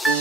Сім'я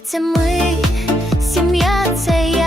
це ми, сім'я це я,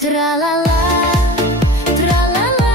Тра-ла-ла, тра-ла-ла,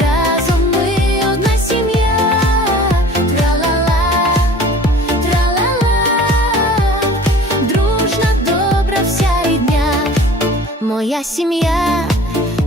разом ми одна сім'я. Тра-ла-ла, тра-ла-ла, дружна, добра вся рідня. Моя сім'я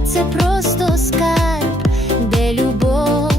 це просто скарб, де любов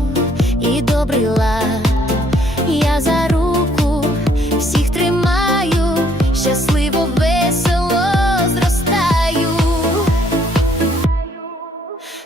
і добрий лад.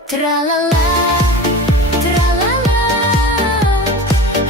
Тра-ла-ла, тра-ла-ла,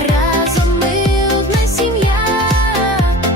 разом ми одна сім'я.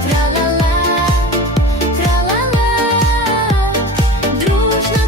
Тра-ла-ла,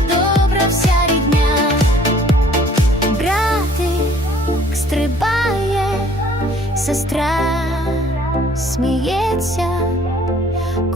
добра вся рідня. Братик стрибає, сестра сміється,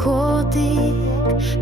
котик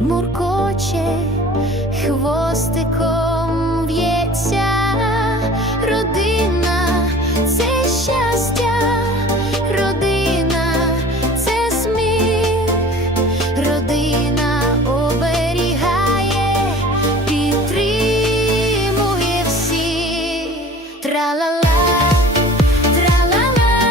муркоче, хвостиком